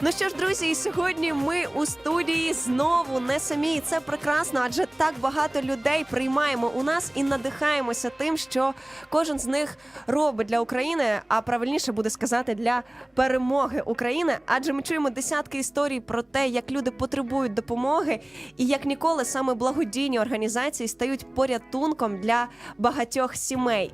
Ну що ж, друзі, і сьогодні ми у студії знову не самі. І це прекрасно, адже так багато людей приймаємо у нас і надихаємося тим, що кожен з них робить для України, а правильніше буде сказати для перемоги України. Адже ми чуємо десятки історій про те, як люди потребують допомоги, і як ніколи саме благодійні організації стають порятунком для багатьох сімей.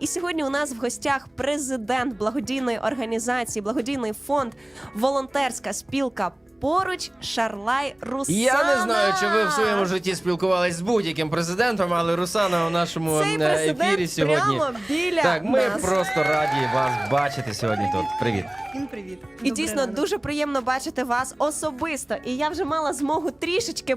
І сьогодні у нас в гостях президент благодійної організації, благодійний фонд, волонтерська спілка. Поруч Шарлай Русана. Я не знаю, чи ви в своєму житті спілкувались з будь-яким президентом, але Русана у нашому Цей е, президент ефірі сьогодні. прямо біля Так, ми нас. просто раді вас бачити сьогодні тут. Привіт. Всім привіт. І Добрий дійсно ранок. дуже приємно бачити вас особисто. І я вже мала змогу трішечки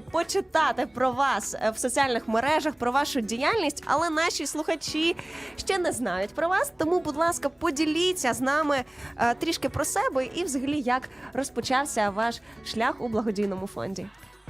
почитати про вас е, в соціальних мережах, про вашу діяльність, але наші слухачі ще не знають про вас. Тому, будь ласка, поділіться з нами е, трішки про себе і, взагалі, як розпочався ваш шлях у благодійному фонді.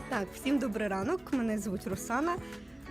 Так, всім добрий ранок. Мене звуть Русана.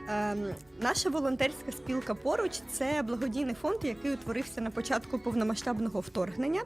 Ем, наша волонтерська спілка поруч це благодійний фонд, який утворився на початку повномасштабного вторгнення.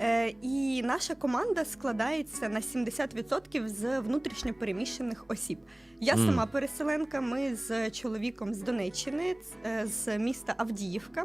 Е, і наша команда складається на 70% з внутрішньо переміщених осіб. Я Мгм. сама переселенка. Ми з чоловіком з Донеччини, е, з міста Авдіївка.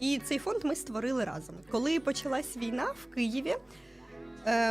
І цей фонд ми створили разом. Коли почалась війна в Києві,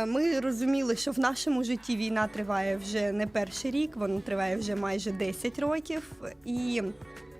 Ми розуміли, що в нашому житті війна триває вже не перший рік, вона триває вже майже 10 років. І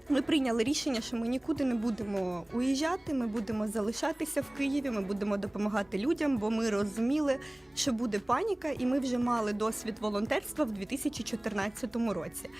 ми прийняли рішення, що ми нікуди не будемо уїжджати, ми будемо залишатися в Києві, ми будемо допомагати людям, бо ми розуміли, що буде паніка, і ми вже мали досвід волонтерства в 2014 році.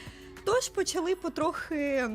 Тож почали потрохи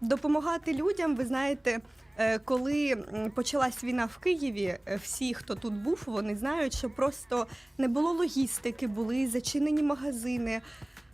допомагати людям. Ви знаєте, Е, Коли почалась війна в Києві, е, всі, хто тут був, вони знають, що просто не було логістики, були зачинені магазини.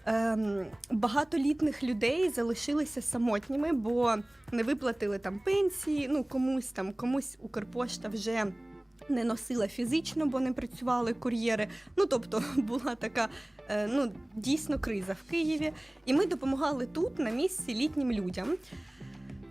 Ем, Багато літних людей залишилися самотніми, бо не виплатили там пенсії. Ну комусь там, комусь Укрпошта вже не носила фізично, бо не працювали кур'єри. Ну тобто була така е, ну дійсно криза в Києві. І ми допомагали тут на місці літнім людям.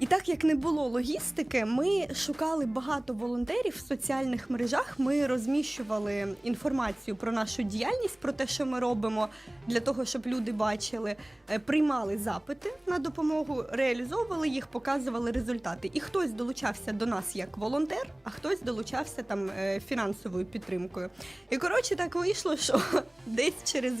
І так як не було логістики, ми шукали багато волонтерів в соціальних мережах. Ми розміщували інформацію про нашу діяльність, про те, що ми робимо, для того, щоб люди бачили, Е, приймали запити на допомогу, реалізовували їх, показували результати. І хтось долучався до нас як волонтер, а хтось долучався там е, фінансовою підтримкою. І коротше так вийшло, що десь через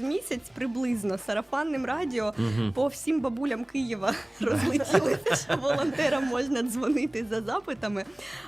місяць приблизно сарафанним радіо Мгм. по всім бабулям Києва розлетілося, що волонтерам можна дзвонити за запитами.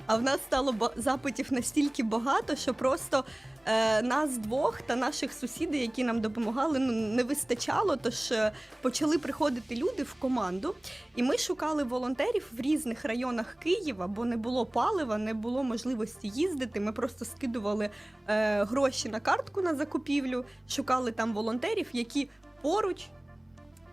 А в нас стало запитів настільки багато, що просто е, нас двох та наших сусідів, які нам допомагали, ну не вистачало. Тож е, почали приходити люди в команду, і ми шукали волонтерів в різних районах Києва, бо не було палива, не було можливості їздити. Ми просто скидували е, гроші на картку на закупівлю, шукали там волонтерів, які поруч.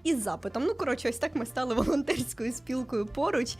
Із запитом. Ну, коротше, ось так ми стали волонтерською спілкою поруч.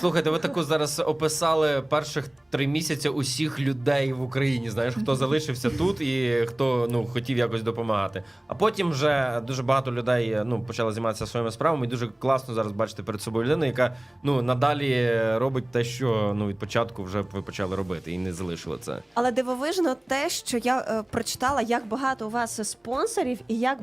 Слухайте, ви таку зараз описали перших три місяці усіх людей в Україні. Знаєш, хто залишився тут і хто ну хотів якось допомагати. А потім вже дуже багато людей ну почали займатися своїми справами. І дуже класно зараз бачити перед собою людину, яка ну надалі робить те, що ну від початку вже ви почали робити, і не залишили це. Але дивовижно те, що я е, прочитала, як багато у вас спонсорів і як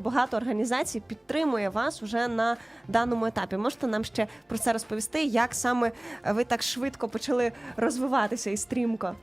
багато організацій підтримує вас уже на даному етапі. Можете нам ще про це розповісти, як саме ви так швидко почали розвиватися і стрімко?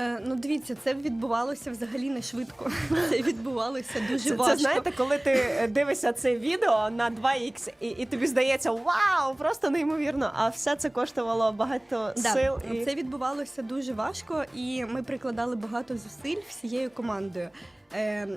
Е, ну, дивіться, це відбувалося взагалі не швидко. Це відбувалося дуже Це, важко. це знаєте, коли ти е, дивишся це відео на 2х, і, і тобі здається, вау, просто неймовірно. А все це коштувало багато Да, сил. І... Це відбувалося дуже важко, і ми прикладали багато зусиль всією командою. Е,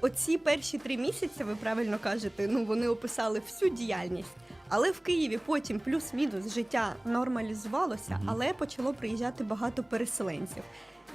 оці перші три місяці, ви правильно кажете, ну вони описали всю діяльність. Але в Києві потім плюс-мінус життя нормалізувалося, але почало приїжджати багато переселенців.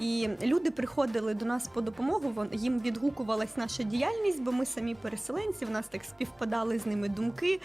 І люди приходили до нас по допомогу. їм відгукувалась наша діяльність, бо ми самі переселенці, в нас так співпадали з ними думки.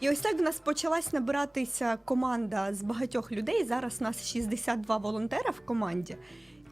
І ось так в нас почалась набиратися команда з багатьох людей. Зараз нас 62 волонтера в команді.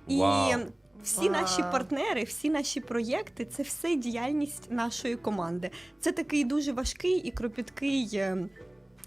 І Вау. Всі наші партнери, всі наші проєкти це все діяльність нашої команди. Це такий дуже важкий і кропіткий е,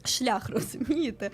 шлях, розумієте?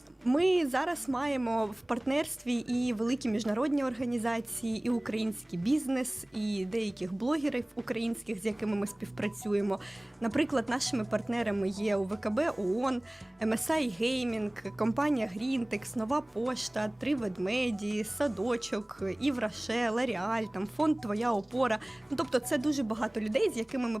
Ми зараз маємо в партнерстві і великі міжнародні організації, і український бізнес, і деяких блогерів українських, з якими ми співпрацюємо. Наприклад, нашими партнерами є УВКБ ООН, MSI Gaming, компанія Greentex, Нова Пошта, Три ведмеді, Садочок, Івраше, Ларіаль, там фонд Твоя опора. Ну тобто, це дуже багато людей, з якими ми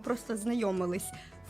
просто знайомились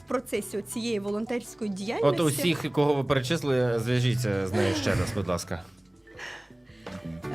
процесі цієї волонтерської діяльності. От усіх, кого ви перечислили, зв'яжіться з нею ще раз, будь ласка.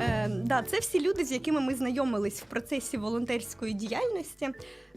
Е, да, це всі люди, з якими ми знайомились в процесі волонтерської діяльності.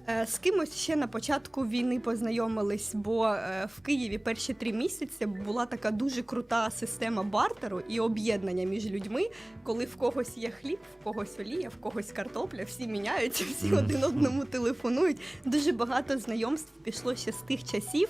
Е, з кимось ще на початку війни познайомились, бо е, в Києві перші три місяці була така дуже крута система бартеру і об'єднання між людьми, коли в когось є хліб, в когось олія, в когось картопля, всі міняються, всі один одному телефонують. Дуже багато знайомств пішло ще з тих часів.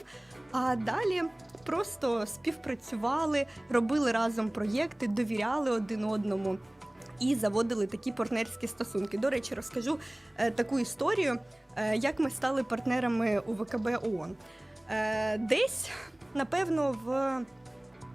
А далі просто співпрацювали, робили разом проєкти, довіряли один одному і заводили такі партнерські стосунки. До речі, розкажу е, таку історію, е, як ми стали партнерами у ВКБ ООН. Е, десь, напевно, в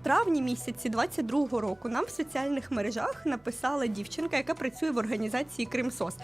травні місяці 22-го року нам в соціальних мережах написала дівчинка, яка працює в організації Кримсос.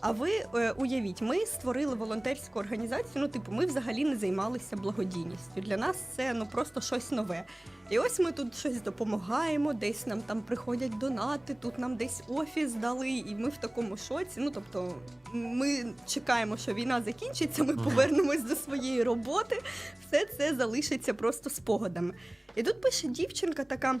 А ви е, уявіть, ми створили волонтерську організацію. Ну, типу, ми взагалі не займалися благодійністю. Для нас це ну просто щось нове. І ось ми тут щось допомагаємо, десь нам там приходять донати, тут нам десь офіс дали, і ми в такому шоці. Ну тобто, ми чекаємо, що війна закінчиться, ми повернемось до своєї роботи. Все це залишиться просто спогадами. І тут пише дівчинка така: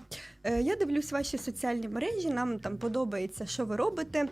«Е, я дивлюсь ваші соціальні мережі, нам там подобається, що ви робите.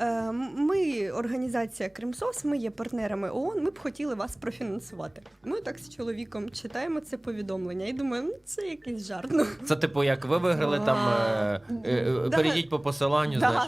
Е, Ми організація Кримсос, ми є партнерами ООН. Ми б хотіли вас профінансувати. Ми так з чоловіком читаємо це повідомлення і думаємо, ну це якийсь жарт. Ну, Це типу, як ви виграли там. е, е, е. Перейдіть по посиланню, знаєш.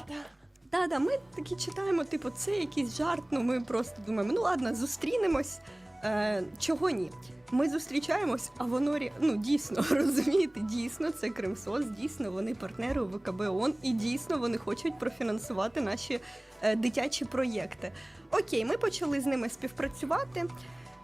да, да, да, ми такі читаємо, типу, це якийсь жарт. Ну ми просто думаємо, ну ладно, зустрінемось. Е, чого ні? Ми зустрічаємось, а воно ну дійсно розумієте, дійсно це Кримсос, дійсно вони партнери ВКБ ООН, і дійсно вони хочуть профінансувати наші е, дитячі проєкти. Окей, ми почали з ними співпрацювати.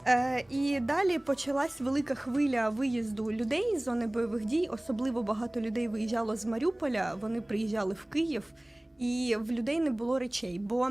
Е, і далі почалась велика хвиля виїзду людей з зони бойових дій. Особливо багато людей виїжджало з Маріуполя. Вони приїжджали в Київ, і в людей не було речей. Бо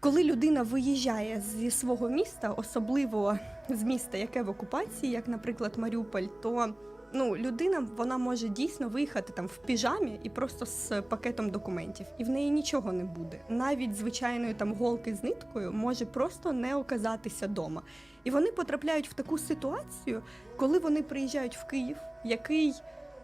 коли людина виїжджає зі свого міста, особливо з міста, яке в окупації, як, наприклад, Маріуполь, то ну, людина вона може дійсно виїхати там в піжамі і просто з пакетом документів, і в неї нічого не буде. Навіть звичайної там голки з ниткою може просто не оказатися дома. І вони потрапляють в таку ситуацію, коли вони приїжджають в Київ, який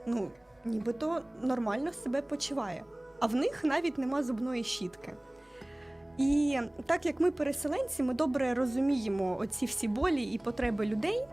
ну нібито нормально себе почуває, а в них навіть нема зубної щітки. І так як ми переселенці, ми добре розуміємо оці всі болі і потреби людей.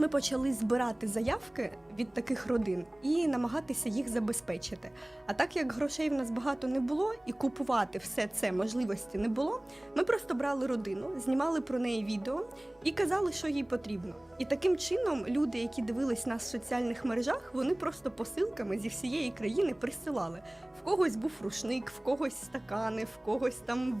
Ми почали збирати заявки від таких родин і намагатися їх забезпечити. А так як грошей в нас багато не було, і купувати все це можливості не було, ми просто брали родину, знімали про неї відео і казали, що їй потрібно. І таким чином люди, які дивились нас в соціальних мережах, вони просто посилками зі всієї країни присилали. В когось був рушник, в когось стакани, в когось там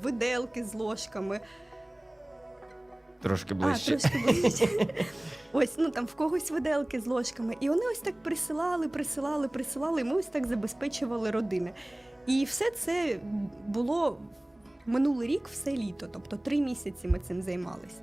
виделки з ложками. Трошки А, ближче. трошки ближче. Ось, ну там в когось виделки з ложками. І вони ось так присилали, присилали, присилали, і ми ось так забезпечували родини. І все це було минулий рік, все літо, тобто три місяці ми цим займалися.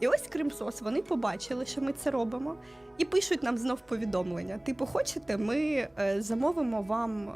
І ось Кримсос, вони побачили, що ми це робимо, і пишуть нам знов повідомлення. Типу, хочете, ми е, замовимо вам.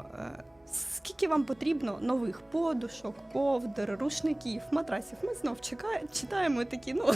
Скільки вам потрібно нових подушок, ковдр, рушників, матрасів? Ми знов чекаємо, читаємо такі, ну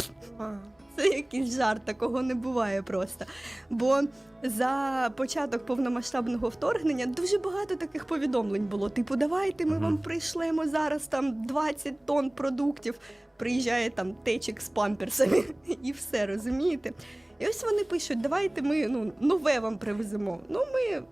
це якийсь жарт, такого не буває просто. Бо за початок повномасштабного вторгнення дуже багато таких повідомлень було. Типу, давайте ми вам прийшлемо зараз там 20 тонн продуктів. Приїжджає там течик з памперсами і все, розумієте? І ось вони пишуть: давайте ми ну, нове вам привеземо. Ну, ми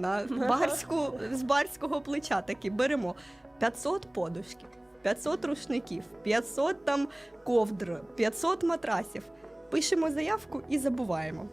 на барську, з барського плеча таки беремо 500 подушків, 500 рушників, 500 там ковдр, 500 матрасів. Пишемо заявку і забуваємо.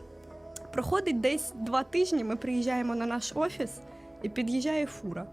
Проходить десь два тижні, ми приїжджаємо на наш офіс і під'їжджає фура.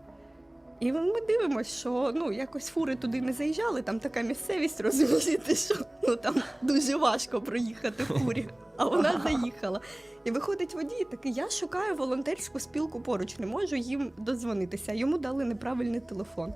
І ми дивимося, що ну якось фури туди не заїжджали, там така місцевість, розумієте, що ну там дуже важко проїхати фурі. а вона заїхала. І виходить водій, такий, я шукаю волонтерську спілку поруч, не можу їм дозвонитися. Йому дали неправильний телефон.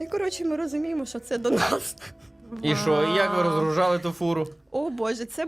І коротше, ми розуміємо, що це до нас. І що, і як ви розгружали ту фуру? О Боже, це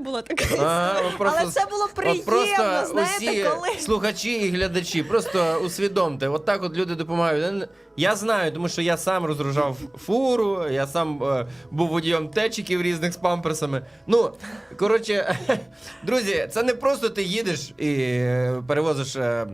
Ага, от просто, Але це було от приємно, просто знаєте, усі коли. слухачі і глядачі, просто усвідомте, от так от люди допомагають. Я знаю, тому що я сам розгружав фуру, я сам е, був водієм течиків різних з памперсами. Ну, коротше, друзі, це не просто ти їдеш і е, перевозиш. е,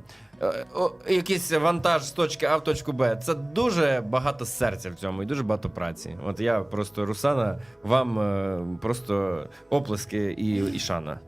Якийсь вантаж з точки А в точку Б. Це дуже багато серця в цьому і дуже багато праці. От я просто, Русана, вам е, просто оплески і, і шана.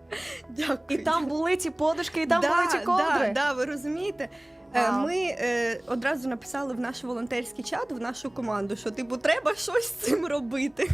Дякую. І там були ці подушки, і там да, були ці ковдри. Да, да, ви розумієте? Е, Ми е, одразу написали в наш волонтерський чат, в нашу команду, що типу треба щось з цим робити.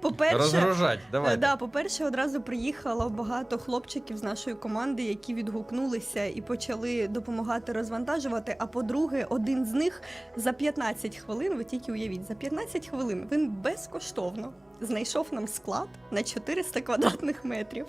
По-перше, Розгружать, давай. Е, Да, по-перше, одразу приїхало багато хлопчиків з нашої команди, які відгукнулися і почали допомагати розвантажувати. А по-друге, один з них за 15 хвилин, ви тільки уявіть, за 15 хвилин він безкоштовно знайшов нам склад на 400 квадратних метрів.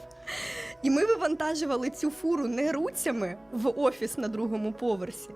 І ми вивантажували цю фуру не руцями в офіс на другому поверсі,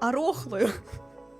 а рохлою.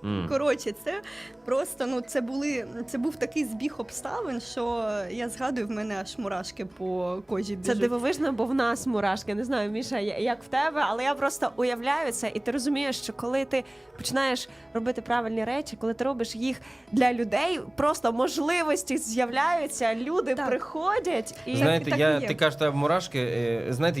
М. Коротше, це просто ну це були це був такий збіг обставин, що я згадую, в мене аж мурашки по кожі Це біжуть. дивовижно, бо в нас мурашки. Не знаю, Міша, як в тебе, але я просто уявляю це, і ти розумієш, що коли ти починаєш робити правильні речі, коли ти робиш їх для людей, просто можливості з'являються, люди Так. приходять і Знаєте, так і я, є. ти кажеш, тебе мурашки. е, Знаєте,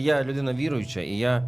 я людина віруюча, і я,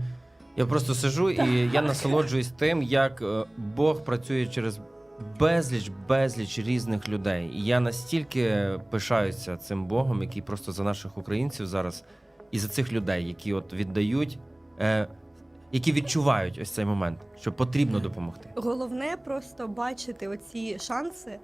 я просто сижу і я насолоджуюсь тим, як е, Бог працює через безліч, безліч різних людей. І я настільки пишаюся цим Богом, який просто за наших українців зараз, і за цих людей, які от віддають, е, які відчувають ось цей момент, що потрібно допомогти. Головне просто бачити оці шанси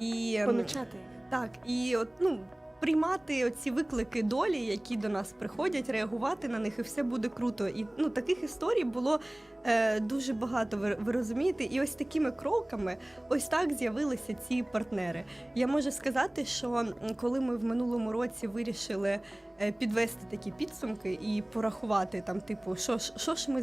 і ем, помічати. так, і от ну. Приймати оці виклики долі, які до нас приходять, реагувати на них, і все буде круто. І ну таких історій було е, дуже багато. Ви, ви розумієте? І ось такими кроками, ось так з'явилися ці партнери. Я можу сказати, що коли ми в минулому році вирішили е, підвести такі підсумки і порахувати там, типу, що ж, що ж ми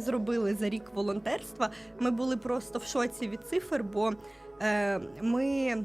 зробили за рік волонтерства, ми були просто в шоці від цифр, бо е, ми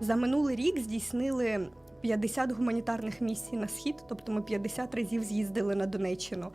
за минулий рік здійснили 50 гуманітарних місій на схід, тобто ми 50 разів з'їздили на Донеччину.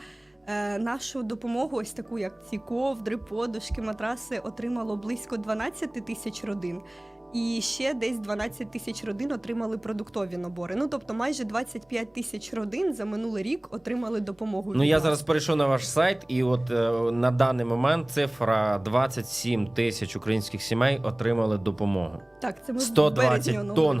Е, нашу допомогу, ось таку, як ці ковдри, подушки, матраси, отримало близько 12 тисяч родин. І ще десь 12 тисяч родин отримали продуктові набори. Ну тобто майже 25 тисяч родин за минулий рік отримали допомогу. Ну я зараз перейшов на ваш сайт, і от е, на даний момент цифра 27 тисяч українських сімей отримали допомогу. так, це ми в 120 тонн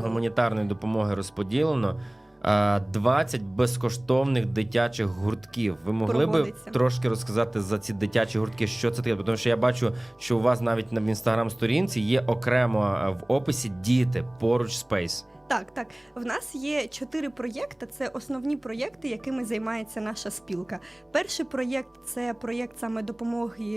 гуманітарної допомоги розподілено. А 20 безкоштовних дитячих гуртків. Ви могли би Проводиться. трошки розказати за ці дитячі гуртки, що це таке? Тому що я бачу, що у вас навіть на інстаграм-сторінці є окремо е, в описі діти поруч Space. Так, так. В нас є чотири проєкти. Це основні проєкти, якими займається наша спілка. Перший проєкт це проєкт саме допомоги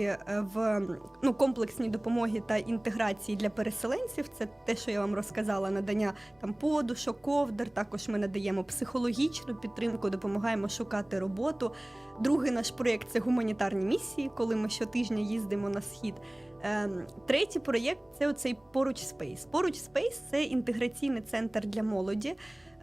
е, в ну, комплексній допомоги та інтеграції для переселенців. Це те, що я вам розказала, надання там подушок, ковдр. Також ми надаємо психологічну підтримку, допомагаємо шукати роботу. Другий наш проєкт це гуманітарні місії, коли ми щотижня їздимо на схід. Ем, Третій проєкт це оцей поруч Space. Поруч Space – це інтеграційний центр для молоді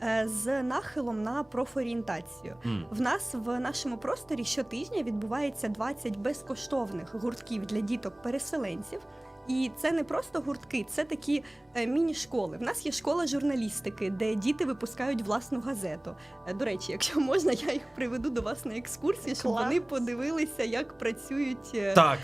е, з нахилом на профорієнтацію. М. В нас в нашому просторі щотижня відбувається 20 безкоштовних гуртків для діток-переселенців. І це не просто гуртки, це такі е, міні-школи. В нас є школа журналістики, де діти випускають власну газету. Е, до речі, якщо можна, я їх приведу до вас на екскурсію, щоб Клас. вони подивилися, як працюють. Так,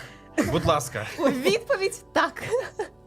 будь ласка. Відповідь так.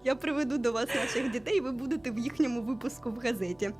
Я приведу до вас наших дітей, ви будете в їхньому випуску в газеті.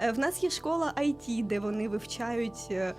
Е, В нас є школа IT, де вони вивчають. е,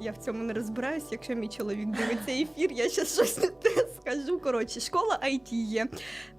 Я в цьому не розбираюсь. Якщо мій чоловік дивиться ефір, я ще щось не те скажу. Коротше, школа IT є.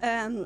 Ем,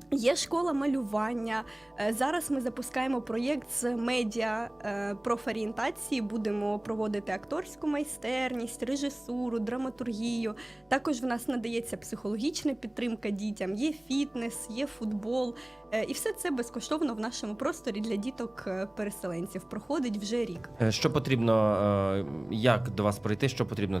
Є школа малювання. Е, Зараз ми запускаємо проєкт з медіа е, профорієнтації. Будемо проводити акторську майстерність, режисуру, драматургію. Також в нас надається психологічна підтримка дітям. Є фітнес, є футбол. Е, І все це безкоштовно в нашому просторі для діток-переселенців. Проходить вже рік. Е, Що потрібно, е, як до вас прийти? Що потрібно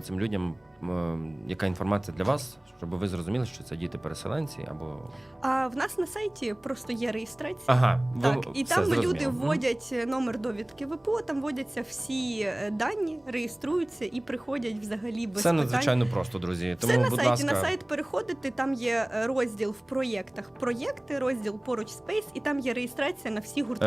цим людям? Е, Яка інформація для вас, щоб ви зрозуміли, що це діти-переселенці або А в нас на сайті просто є реєстрація. ага, ви- Так, і все, там зрозуміло. люди вводять е, номер довідки ВПО, там вводяться всі е, дані, реєструються і приходять взагалі без питань. надзвичайно просто, друзі. Тому, Все на будь сайті. ласка, На сайт переходите, там є е, розділ в проєктах. Проєкти, розділ поруч Space, і там є реєстрація на всі гуртки.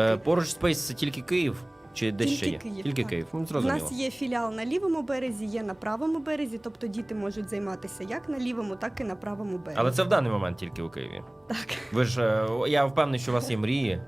е, поруч Спейс це тільки Київ чи десь ще є? Київ, тільки так. Київ. Ну, У зрозуміло. нас є філіал на лівому березі, є на правому березі, тобто діти можуть займатися як на лівому, так і на правому березі. Але це в даний момент тільки у Києві. так. Ви ж е, я впевнений, що у вас є мрії.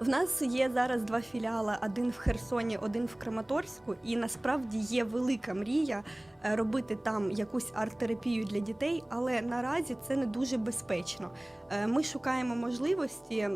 В нас є зараз два філіали: один в Херсоні, один в Краматорську. І насправді є велика мрія е, робити там якусь арт-терапію для дітей, але наразі це не дуже безпечно. Е, Ми шукаємо можливості,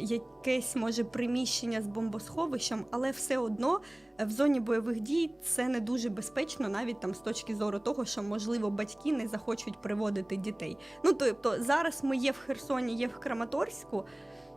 якесь може приміщення з бомбосховищем, але все одно е, в зоні бойових дій це не дуже безпечно, навіть там з точки зору того, що можливо батьки не захочуть приводити дітей. Ну тобто зараз ми є в Херсоні, є в Краматорську.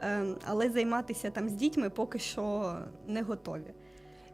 Ем, але займатися там з дітьми поки що не готові.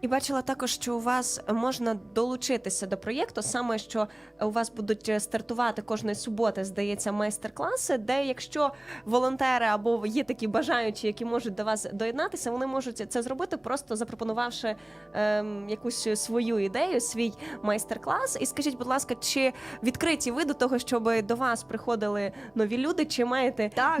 І бачила також, що у вас можна долучитися до проєкту, саме що у вас будуть стартувати кожної суботи, здається, майстер-класи, де якщо волонтери або є такі бажаючі, які можуть до вас доєднатися, вони можуть це зробити, просто запропонувавши ем, якусь свою ідею, свій майстер-клас. І скажіть, будь ласка, чи відкриті ви до того, щоб до вас приходили нові люди, чи маєте Так,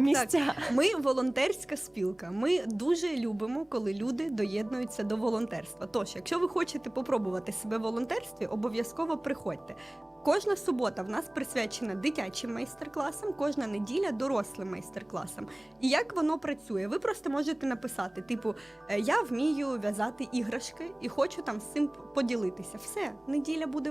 місця? Ми волонтерська спілка. Ми дуже любимо, коли люди доєднуються до волонтерства. Тож, якщо ви хочете попробувати себе в волонтерстві, обов'язково приходьте. Кожна субота в нас присвячена дитячим майстер-класам, кожна неділя дорослим майстер-класам. І як воно працює? Ви просто можете написати: типу, «Е, я вмію в'язати іграшки і хочу там з цим поділитися. Все, неділя буде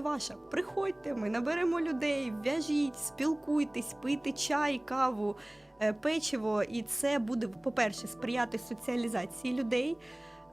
ваша. Приходьте, ми наберемо людей, в'яжіть, спілкуйтесь, пийте чай, каву, е, печиво, і це буде, по-перше, сприяти соціалізації людей.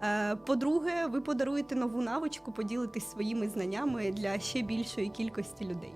Е, По-друге, ви подаруєте нову навичку, поділитись своїми знаннями для ще більшої кількості людей.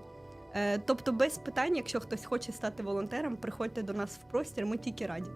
Е, Тобто, без питань, якщо хтось хоче стати волонтером, приходьте до нас в простір, ми тільки раді.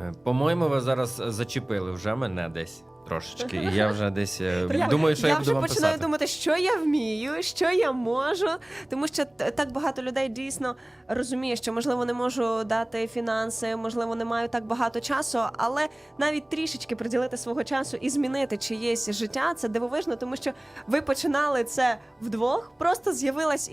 Е, По-моєму, ви зараз зачепили вже мене десь трошечки. І я вже десь е, Я- думаю, що я, я буду вже вам починаю писати. думати, що я вмію, що я можу, тому що так багато людей дійсно розуміє, що можливо не можу дати фінанси, можливо, не маю так багато часу, але навіть трішечки приділити свого часу і змінити чиєсь життя це дивовижно, тому що ви починали це вдвох. Просто з'явилась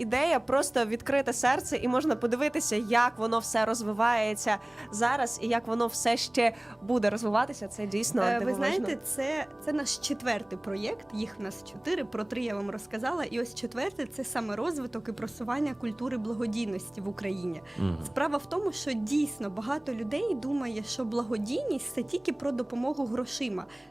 ідея, просто відкрите серце, і можна подивитися, як воно все розвивається зараз, і як воно все ще буде розвиватися. Це дійсно Е, Ви знаєте, це, це наш четвертий проєкт. Їх в нас чотири. Про три я вам розказала. І ось четвертий це саме розвиток і просування культури благодійності в Україні. Мгм. Справа в тому, що дійсно багато людей думає, що благодійність це тільки про допомогу грошима.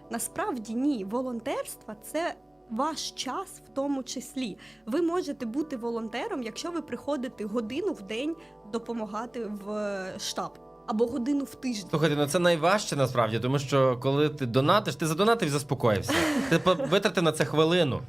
Насправді ні, волонтерство це. Ваш час в тому числі. Ви можете бути волонтером, якщо ви приходите годину в день допомагати в е, штаб або годину в тиждень. Слухайте, ну це найважче насправді, тому що коли ти донатиш, ти задонатив і заспокоївся. Ти по- витратив на це хвилину.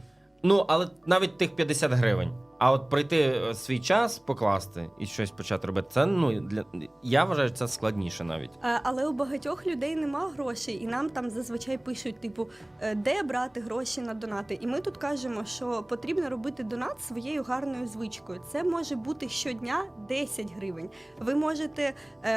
Ну, але навіть тих 50 гривень. А от пройти е, свій час, покласти і щось почати робити, це ну для я вважаю, це складніше навіть. Е, Але у багатьох людей нема грошей, і нам там зазвичай пишуть, типу, е, де брати гроші на донати. І ми тут кажемо, що потрібно робити донат своєю гарною звичкою. Це може бути щодня 10 гривень. Ви можете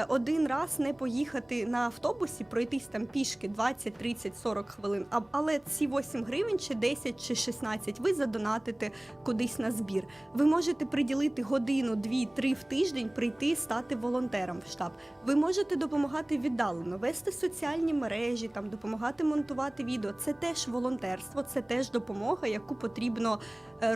один раз не поїхати на автобусі, пройтись там пішки 20, 30, 40 хвилин. А, але ці 8 гривень, чи 10, чи 16 ви задонатите кудись на збір. Ви можете приділити годину, дві, три в тиждень, прийти стати волонтером в штаб. Ви можете допомагати віддалено, вести соціальні мережі, там допомагати монтувати відео. Це теж волонтерство, це теж допомога, яку потрібно е,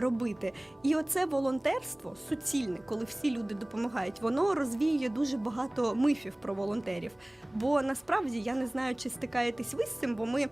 робити. І оце волонтерство суцільне, коли всі люди допомагають, воно розвіює дуже багато мифів про волонтерів. Бо насправді я не знаю, чи стикаєтесь ви з цим, бо ми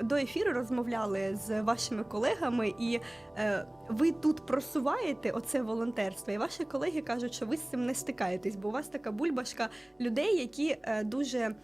до ефіру розмовляли з вашими колегами, і е, ви тут просуваєте оце волонтерство. І ваші колеги кажуть, що ви з цим не стикаєтесь, бо у вас така бульбашка людей, які е, дуже е,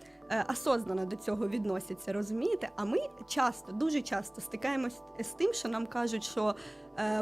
осознано до цього відносяться, розумієте? А ми часто, дуже часто стикаємось з тим, що нам кажуть, що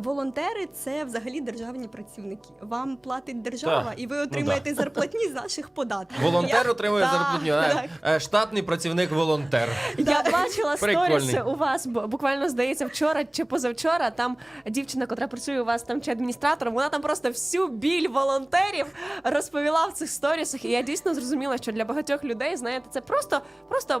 волонтери це взагалі державні працівники. Вам платить держава, Так. і ви отримаєте да. зарплатні з наших податків. Волонтер Я- отримує зарплатню. так. е, е, Штатний працівник волонтер. Я бачила сторіси у вас, бу- буквально здається, вчора чи позавчора. Там дівчина, котра працює у вас там чи адміністратором, вона там просто всю біль волонтерів розповіла в цих сторісах. І я дійсно зрозуміла, що для багатьох людей, знаєте, це просто, просто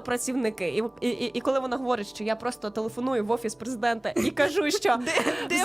працівники. І, і, і, і коли вона говорить, що я просто телефоную в офіс президента і кажу, що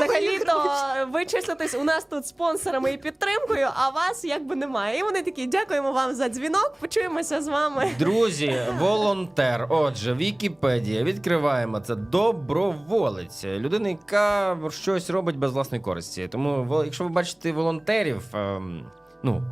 взагалі-то ви числитесь у нас тут спонсорами і підтримкою, а вас якби немає. І вони такі, дякуємо вам за дзвінок. Почуємося з вами. Друзі, волонтер. Отже, Вікіпедія. Відкриваємо це доброволець. Людина, яка щось робить без власної користі. Тому, во- якщо ви бачите волонтерів, ем, ну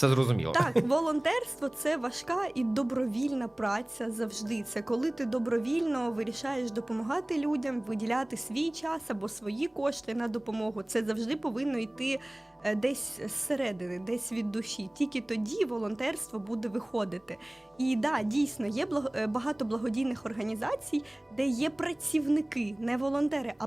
це зрозуміло. Так, волонтерство це важка і добровільна праця завжди. Це коли ти добровільно вирішаєш допомагати людям, виділяти свій час або свої кошти на допомогу. Це завжди повинно йти е, десь зсередини, десь від душі. Тільки тоді волонтерство буде виходити. І да, дійсно є е, багато благодійних організацій, де є працівники, не волонтери, а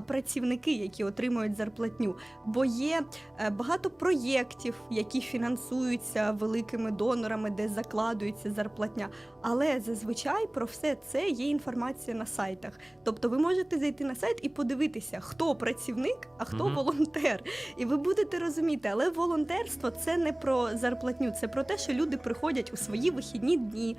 працівники, які отримують зарплатню. Бо є е, багато проєктів, які фінансуються великими донорами, де закладується зарплатня. Але зазвичай про все це є інформація на сайтах. Тобто ви можете зайти на сайт і подивитися, хто працівник, а хто Мгм. волонтер. І ви будете розуміти, але волонтерство це не про зарплатню, це про те, що люди приходять у свої вихідні дні,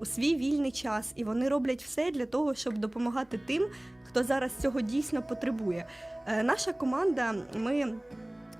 у свій вільний час, і вони роблять все для того, щоб допомагати тим, хто зараз цього дійсно потребує. Е, Наша команда, ми.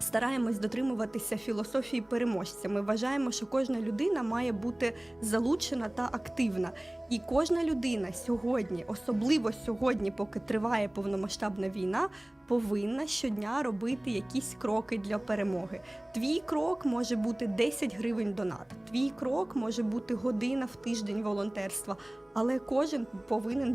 Стараємось дотримуватися філософії переможця. Ми вважаємо, що кожна людина має бути залучена та активна. І кожна людина сьогодні, особливо сьогодні, поки триває повномасштабна війна, повинна щодня робити якісь кроки для перемоги. Твій крок може бути 10 гривень донат. Твій крок може бути година в тиждень волонтерства. Але кожен повинен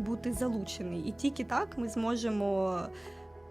бути залучений, і тільки так ми зможемо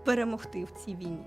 перемогти в цій війні.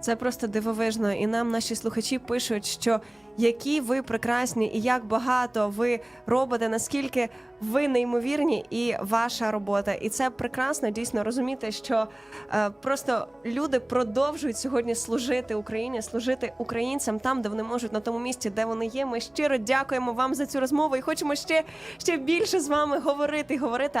Це просто дивовижно, і нам наші слухачі пишуть, що які ви прекрасні і як багато ви робите, наскільки ви неймовірні, і ваша робота. І це прекрасно дійсно розуміти, що е, просто люди продовжують сьогодні служити Україні, служити українцям там, де вони можуть, на тому місці, де вони є. Ми щиро дякуємо вам за цю розмову і хочемо ще, ще більше з вами говорити і говорити.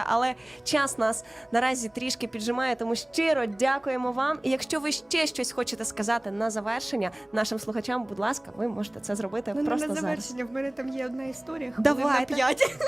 Але час нас наразі трішки піджимає, тому щиро дякуємо вам. І якщо ви ще щось хочете сказати на завершення нашим слухачам, будь ласка, ви можете це зробити Ну, не просто на зараз. завершення. В мене там є одна історія. Хвилин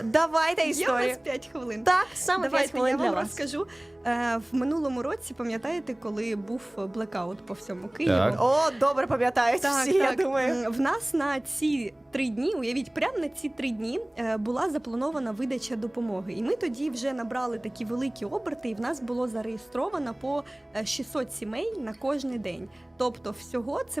Давайте. На 5. Давайте Є у нас 5 хвилин. Так, саме 5 Давайте хвилин я для вам вас. розкажу. Е, в минулому році, пам'ятаєте, коли був блекаут по всьому Києву? Так. О, добре пам'ятають всі, я думаю. М, В нас на ці три дні, уявіть, прямо на ці три дні е, була запланована видача допомоги. І ми тоді вже набрали такі великі оберти, і в нас було зареєстровано по е, 600 сімей на кожний день. Тобто, всього це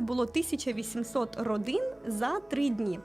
було 1800 родин за три дні.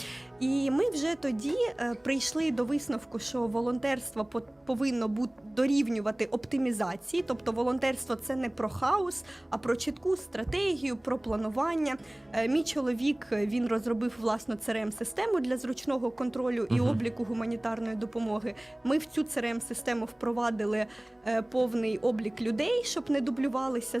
І ми вже тоді е, прийшли до висновку, що волонтерство повинно бути дорівнювати оптимізації. Тобто, волонтерство це не про хаос, а про чітку стратегію, про планування. Е, Мій чоловік е, він розробив власну crm систему для зручного контролю і обліку гуманітарної допомоги. Ми в цю crm систему впровадили е, повний облік людей, щоб не дублювалися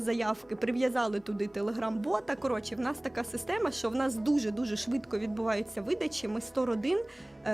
заявки. Прив'язали туди телеграм-бота. Коротше, в нас така система, що в нас дуже дуже швидко відбуваються видачі. Ми 100 родин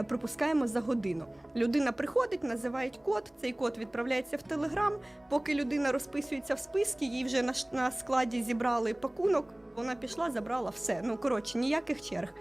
пропускаємо за годину. Людина приходить, називають код. Цей код відправляється в телеграм. Поки людина розписується в списки, їй вже на, на складі зібрали пакунок. Вона пішла, забрала все. Ну коротше, ніяких черг.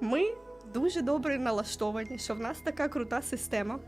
Ми дуже добре налаштовані, що в нас така крута система.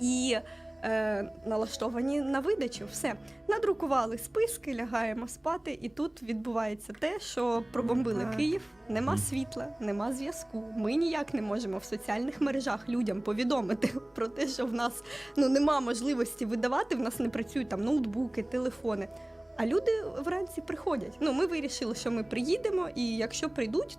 І е, налаштовані на видачу. Все надрукували списки, лягаємо спати, і тут відбувається те, що пробомбили Так. Київ. Нема світла, нема зв'язку. Ми ніяк не можемо в соціальних мережах людям повідомити про те, що в нас ну нема можливості видавати. В нас не працюють там ноутбуки, телефони. А люди вранці приходять. Ну, ми вирішили, що ми приїдемо, і якщо прийдуть,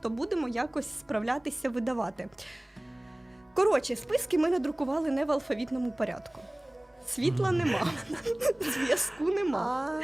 то будемо якось справлятися видавати. Коротше, списки ми надрукували не в алфавітному порядку. Світла нема, зв'язку нема.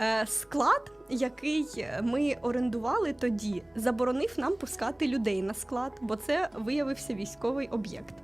Е, Склад, який ми орендували тоді, заборонив нам пускати людей на склад, бо це виявився військовий об'єкт.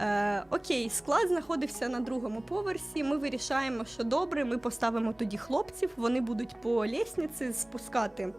Е, окей, склад знаходився на другому поверсі. Ми вирішаємо, що добре, ми поставимо тоді хлопців, вони будуть по лісниці спускати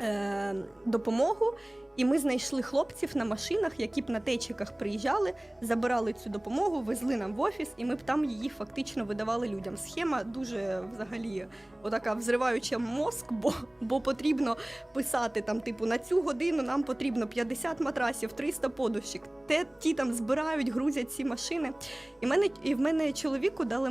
е, допомогу. І ми знайшли хлопців на машинах, які б на течиках приїжджали, забирали цю допомогу, везли нам в офіс, і ми б там її фактично видавали людям. Схема дуже взагалі отака взриваюча мозк, бо, бо потрібно писати там, типу, на цю годину нам потрібно 50 матрасів, 300 подушок. Те ті там збирають, грузять ці машини. І мене і в мене чоловіку дали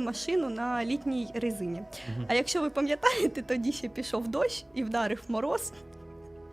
машину на літній резині. Мгм. А якщо ви пам'ятаєте, тоді ще пішов дощ і вдарив мороз,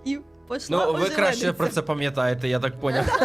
і пішла Ну, ви краще про це пам'ятаєте, я так поняв.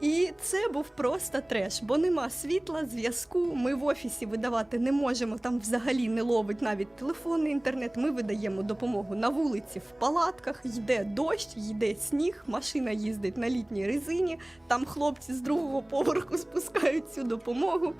І це був просто треш, бо нема світла, зв'язку. Ми в офісі видавати не можемо. Там взагалі не ловить навіть телефонний інтернет. Ми видаємо допомогу на вулиці в палатках. Йде дощ, йде сніг, машина їздить на літній резині. Там хлопці з другого поверху спускають цю допомогу.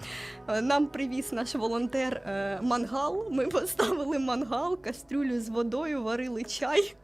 Е, Нам привіз наш волонтер е, мангал. Ми поставили мангал, кастрюлю з водою, варили чай.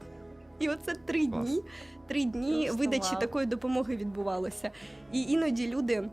І оце три Клас. дні. Три дні Просто видачі вау. такої допомоги відбувалося. І іноді люди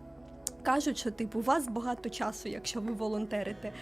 кажуть, що типу, у вас багато часу, якщо ви волонтерите.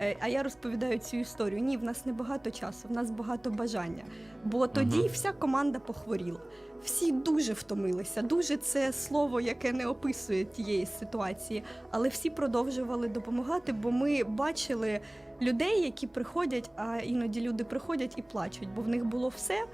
Е, А я розповідаю цю історію. Ні, в нас не багато часу, в нас багато бажання. Бо тоді Мгм. вся команда похворіла. Всі дуже втомилися. Дуже це слово, яке не описує тієї ситуації. Але всі продовжували допомагати, бо ми бачили людей, які приходять, а іноді люди приходять і плачуть, бо в них було все.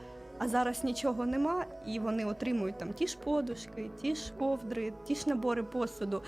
А зараз нічого нема, і вони отримують там ті ж подушки, ті ж ковдри, ті ж набори посуду.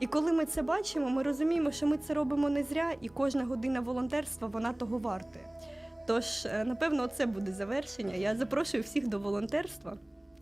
І коли ми це бачимо, ми розуміємо, що ми це робимо не зря, і кожна година волонтерства вона того вартує. Тож, е, напевно, це буде завершення. Я запрошую всіх до волонтерства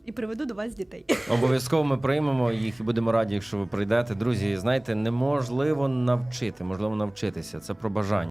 і приведу до вас дітей. Обов'язково ми приймемо їх і будемо раді, якщо ви прийдете. Друзі, знаєте, неможливо навчити, можливо навчитися. Це про бажання.